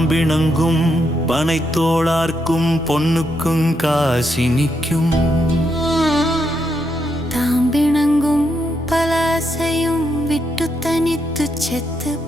பாம்பிணங்கும் பனைத்தோளார்க்கும் பொன்னுக்கும் காசி நிற்கும். தாம்பிணங்கும் பலாசையும் விட்டு தனித்து செத்து.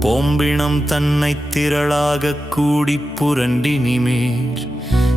போம்பிணம் தன்னை திரளாக கூடி புரண்டினிமேர்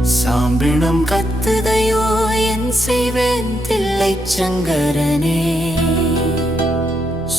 சாம்பிணம் கத்துதையோ என் செய்வேன் தில்லை சங்கரனே.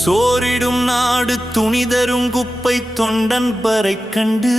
சோரிடும் நாடு துணிதரும் குப்பை தொண்டன் பறை கண்டு.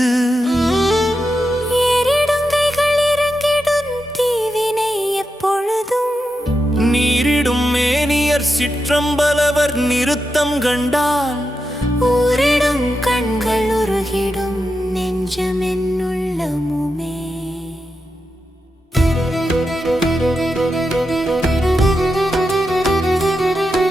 நீரிடும் மேனியர் சிற்றம்பலவர் நிறுத்தம் கண்டால். ஊரிடும்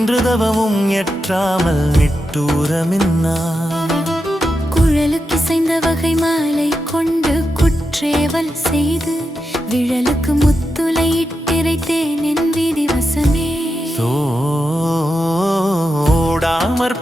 நின்று தவமும் எற்றாமல் நிட்டூரமின்னார் குழலுக்கு இசைந்த வகை மாலை கொண்டு குற்றேவல் செய்து விழலுக்கு முத்துளை இட்டிரைத்தேன் என் விதி வசமே. சோடாமற்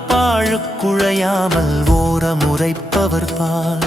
பாழு குழையாமல் ஓரமுறைப்பவர் பால்.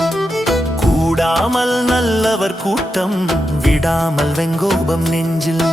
கூடாமல் நல்லவர் கூட்டம் விடாமல் வெங்கோபம் நெஞ்சில்.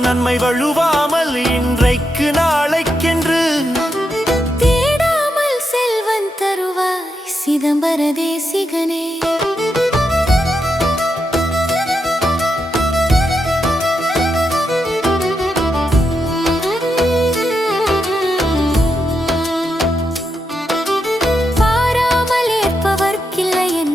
நன்மை வழுவாமல் இன்றை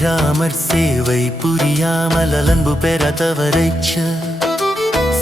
பேராமற் சேவை புரியாமல் அலன்பு பெற தவறைச்ச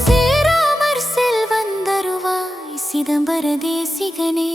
சேராமற் செல்வன் தருவாய் சிதம்பர தேசிகனே.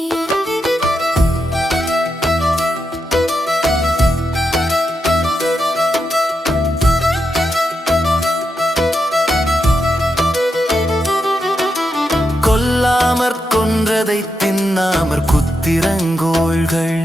கொல்லாமற் கொன்றதை தின்னாமற் குத்திரங்கோள்கள்.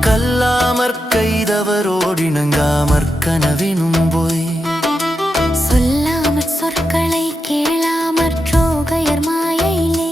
கல்லாமற் கைதவரோடிணங்காமற் கனவினும் போய். சொல்லாமற் சொற்களை கேளாமற் ட்ரோகையர் மாயையிலே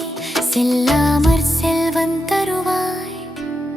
செல்லாமற் செல்வன் தருவாய்.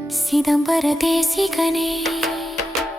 சிதம்பர தேசிகனே.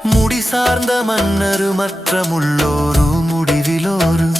முடி சார்ந்த மன்னரு மற்ற முள்ளோரு முடிவிலோரு.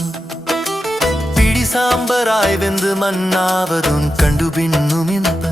பிடி சாம்பராய் வெந்து மன்னாவதும் கண்டு பின்னும் இன்ப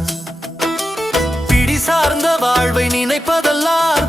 பிடி சார்ந்த வாழ்வை நினைப்பதல்லார்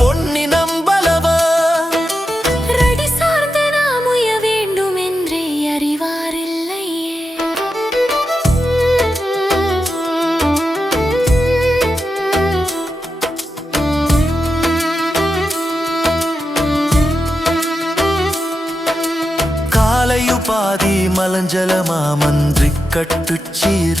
காலையுபாதி மலஞ்சலமாமன்றி கட்டுச்சீர்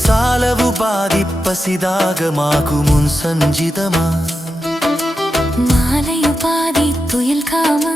சாலவு பாதி பசிதாகமாகுமுன் சஞ்சிதமா. மாலையுபாதி துயில் காம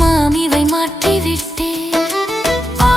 மாமிவை மாற்றிவிட்டே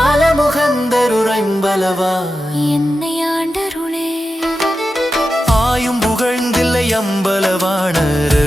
ஆலமுகந்தருரைம்பலவா. என்னை ஆண்டருளே. ஆயும் புகழ்ந்தில்லை அம்பலவாணர்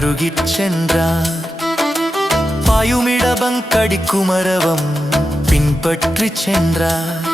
அருகிற் சென்றார்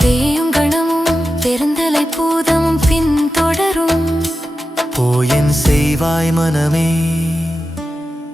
பேயும் கணமும் பெருந்தலை பூதமும் பின்தொடரும் போயன் செய்வாய் மனமே.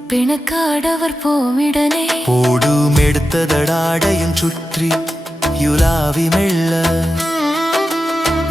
பிணக்காடவர் போமிடனே. ஓடும் எடுத்ததடாடையும் சுற்றி யுலாவி மெல்ல.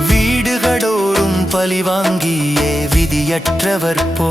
வீடுகடோறும் பழி வாங்கியே விதியற்றவர் போ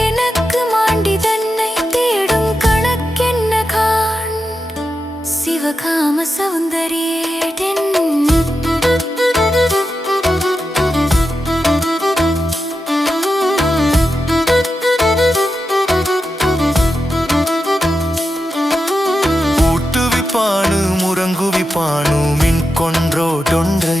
ஊட்டுவிப்பானு முரங்குவிப்பானு மின் கொன்றோடொன்றை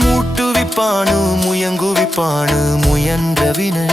மூட்டுவிப்பானு முயங்குவிப்பானு முயன்ற வினை.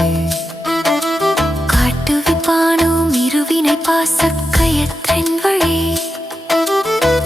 காட்டுவிப்பானும் இருவினை துணை பாசக்கயத்தின் வழி.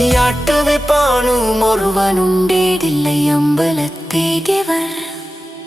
யாட்டுவிப்பானும் ஒருவனுண்டேதில்லை அம்பலத்தேடியவர்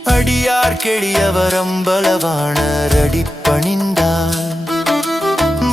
அடியார் கெளியவர் அம்பலவாணர் அடிப்பணிந்தார்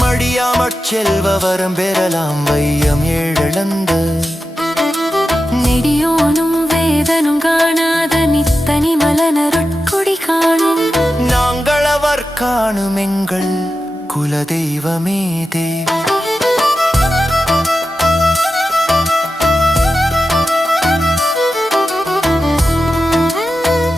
மடியாமற் செல்வவரம் பெறலாம் வையம் ஏழந்த நெடியோனும் வேதனும் காணாத நித்தனி மலனருட்குடி காணும். நாங்கள் அவர் காணும் எங்கள்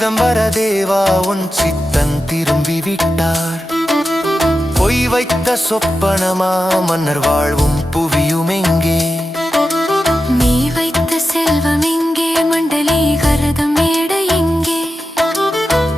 குலதெய்வமே தேவ தெய்வ சிதம்பர தேவா உன் சித்தன் திரும்பி விட்டார். பொய் வைத்த சொப்பனமா மன்னர் வாழ்வும் புவியும் எங்கே? நீ வைத்த செல்வம் எங்கே? மண்டலீகரதம் மேட எங்கே?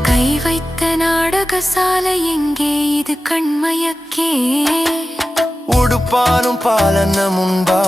கை வைத்த நாடகசாலை எங்கே? இது கண்மயக்கே. உடுப்பானும் பாலன முன்பானும்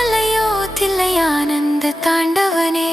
அல்லையோ தில்லையானந்த தாண்டவனே.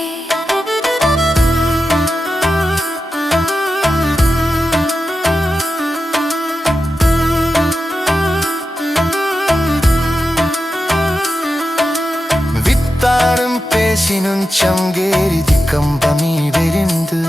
பேசினும் சங்கேரி കമ്പമീ വെരിന്ത്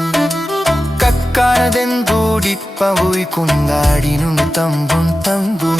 കക്കാരതെന്തോടിപ്പവോയ് കുന്താടിനും തമ്പും തമ്പു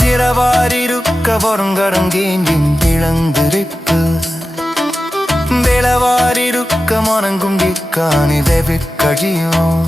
சிறவாரிருக்க பொறங்கரங்கேஞ்சின் இழந்திருப்பு விளவாரிருக்க மணங்கும் இக்காணி வெவிக்கழியும்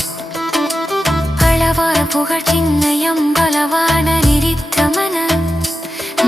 പറപ്പുകൾ ചിന്നയം ബലവാണ നിരിദ്ധമന.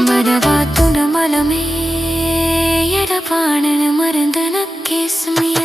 മരവാത്തുണ മലമേയടപാണന മരുന്തന കേസ്മിയ.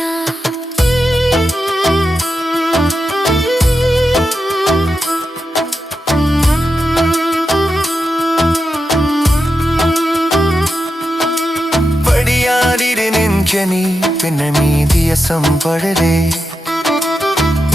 നെഞ്ചനി പിന്നെ മീതിയ സംപടരേ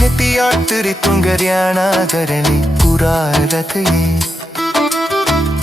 നെട്ടിയാത്തിരി തുങ്കര്യാണാകരണി പുരാരതയെ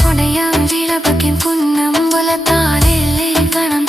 കൊടയാഴിളപക്കിൻ പുന്നമ്പുല താരല്ലേ കണം